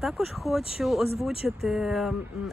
Також хочу озвучити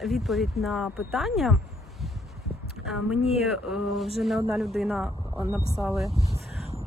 відповідь на питання. Мені е, вже не одна людина написали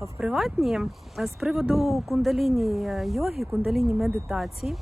в приватні з приводу кундаліні йоги, кундаліні медитацій.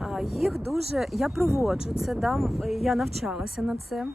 А, Їх дуже я проводжу це, да, я навчалася на це.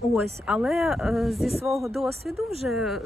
Ось, але е, зі свого досвіду, вже е,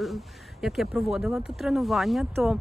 як я проводила тут тренування, то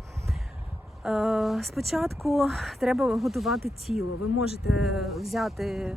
спочатку треба готувати тіло. Ви можете взяти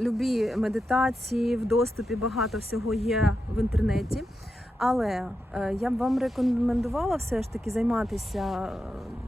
любі медитації, в доступі багато всього є в інтернеті. Але е, я б вам рекомендувала все ж таки займатися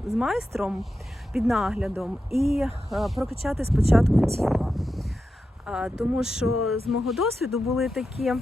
е, з майстром під наглядом і е, прокачати спочатку тіло. Тому що з мого досвіду були такі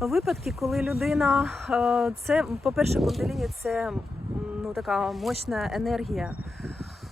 випадки, коли людина е, це, по-перше, кундаліні це ну, така мощна енергія,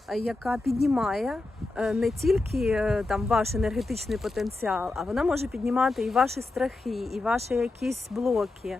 е, яка піднімає е, не тільки е, там ваш енергетичний потенціал, а вона може піднімати і ваші страхи, і ваші якісь блоки.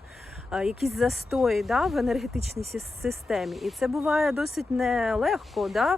Якісь застої да, в енергетичній системі. І це буває досить нелегко, да?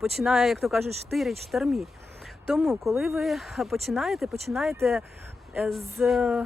починає, як то кажуть, штирить, шторміть. Тому, коли ви починаєте, починаєте е, з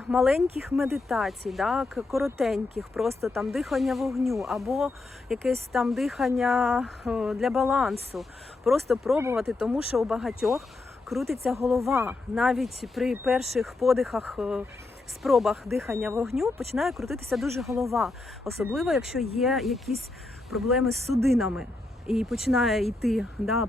маленьких медитацій, да, коротеньких, просто там дихання вогню або якесь там дихання е, для балансу. Просто пробувати, тому що у багатьох крутиться голова. Навіть при перших подихах, е, спробах дихання вогню починає крутитися дуже голова, особливо якщо є якісь проблеми з судинами. І починає йти да,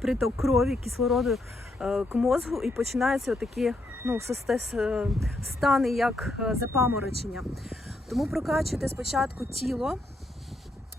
приток крові, кислороду е, к мозгу, і починаються такі ну, стани, як е, запаморочення. Тому прокачуйте спочатку тіло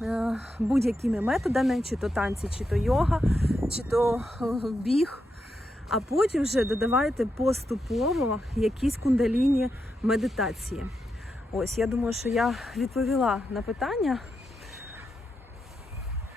е, будь-якими методами, чи то танці, чи то йога, чи то е, біг. А потім вже додавайте поступово якісь кундаліні медитації. Ось я думаю, що я відповіла на питання.